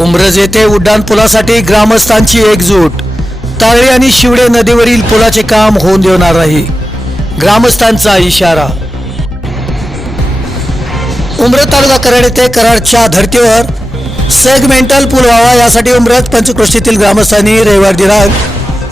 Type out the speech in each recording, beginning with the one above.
उमरज येथे उड्डाणपुलासाठी ग्रामस्थांची एकजूट. ताळी आणि शिवडे नदीवरील पुलाचे काम होऊन देणार नाही. ग्रामस्थांचा इशारा. उमरत तालुका कराड येथे कराडच्या धर्तीवर सेगमेंटल पूल व्हावा यासाठी उमरत पंचक्रोशीतील ग्रामस्थांनी रविवार दिनांक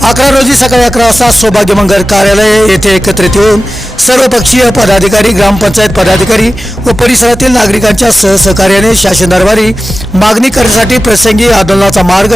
अकरा रोजी सकाळी अकरा वाजता सौभाग्यमंगल कार्यालय येथे एकत्रित येऊन सर्वपक्षीय पदाधिकारी ग्रामपंचायत पदाधिकारी व परिसरातील नागरिकांच्या सहसहकार्याने शासन दरबारी मागणी करण्यासाठी प्रसंगी आंदोलनाचा मार्ग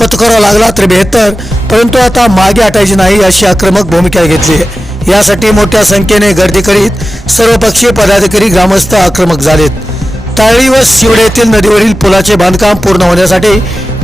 पत्करावा लागला तर बेहत्तर परंतु आता मागे हटायची नाही अशी आक्रमक भूमिका घेतली आहे. यासाठी मोठ्या संख्येने गर्दी करीत सर्वपक्षीय पदाधिकारी ग्रामस्थ आक्रमक झालेत. ताळी व शिवडे येथील नदीवरील पुलाचे बांधकाम पूर्ण होण्यासाठी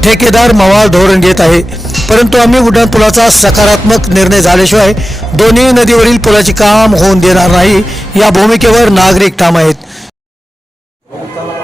ठेकेदार मवाळ धोरण घेत आहे. परंतु आम्ही उड्डाणपुलाचा सकारात्मक निर्णय झाल्याशिवाय दोन्ही नदीवरील पुलाचे काम होऊन देणार नाही. या भूमिकेवर नागरिक ठाम आहेत.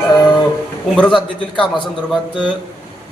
अ, उमरज कामासंदर्भात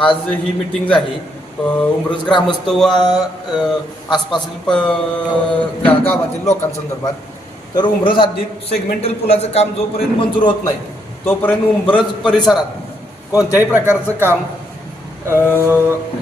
आज ही मिटिंग झाली. उमरज ग्रामस्थ व आसपासील प- गावातील लोकांसंदर्भात. तर उमरज हद्दीत सेगमेंटल पुलाचं काम जोपर्यंत मंजूर होत नाही तोपर्यंत उमरज परिसरात कोणत्याही प्रकारचं काम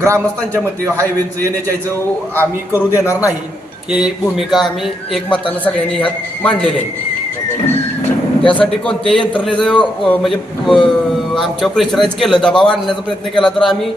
ग्रामस्थांच्या मते हायवेचं एन एच आयचं आम्ही करू देणार नाही. ही भूमिका आम्ही एकमतानं सगळ्यांनी ह्यात मांडलेली आहे. त्यासाठी कोणत्याही यंत्रणेचं म्हणजे आमच्यावर प्रेशराईज केलं दबाव आणण्याचा प्रयत्न केला तर आम्ही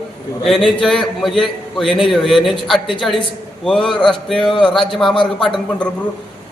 एन एच आय म्हणजे एन एच एन एच अठ्ठेचाळीस व राष्ट्रीय राज्य महामार्ग पाटण पंढरपूर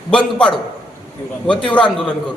बंद पाडू व तीव्र आंदोलन करू.